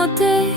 само те,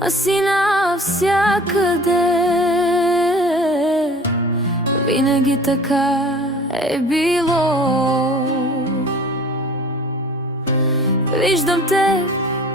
а си навсякъде. Винаги така е било. Виждам те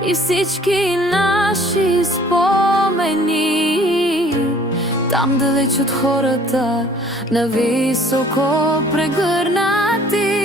и всички наши спомени. Там далеч от хората, на високо прегърнати.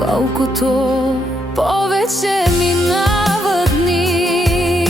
колкото повече минават дни,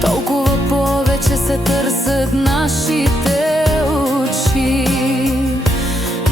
толкова повече се търсят нашите очи.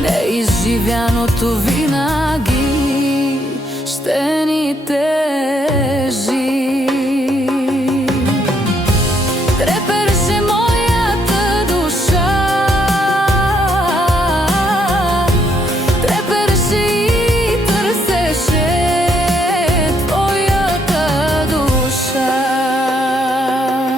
Неизживяното винаги ще ни те.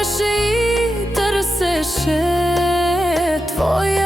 Vjeruješ i tërëseshe Tvoje